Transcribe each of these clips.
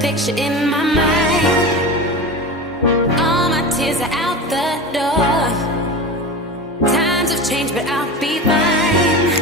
picture in my mind. All my tears are out the door. Times have changed, but I'll be fine.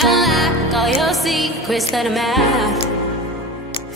Unlock all your secrets, let them out.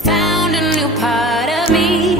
Found a new part of me.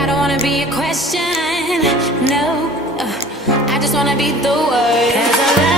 I don't wanna be a question, no. Uh, I just wanna be the word.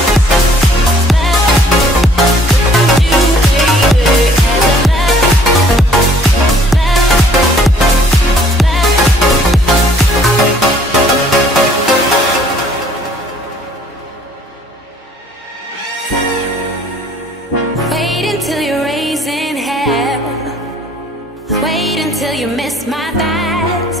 Until you miss my thighs.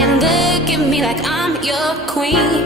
And look at me like I'm your queen.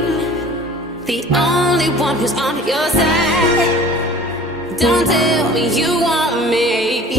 The only one who's on your side. Don't tell me you want me.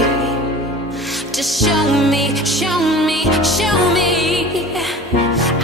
Just show me, show me, show me.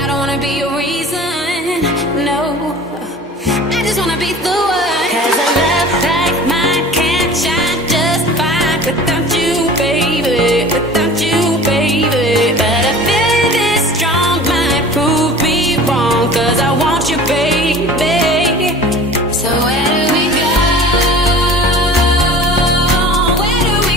I don't wanna be a reason, no. I just wanna be the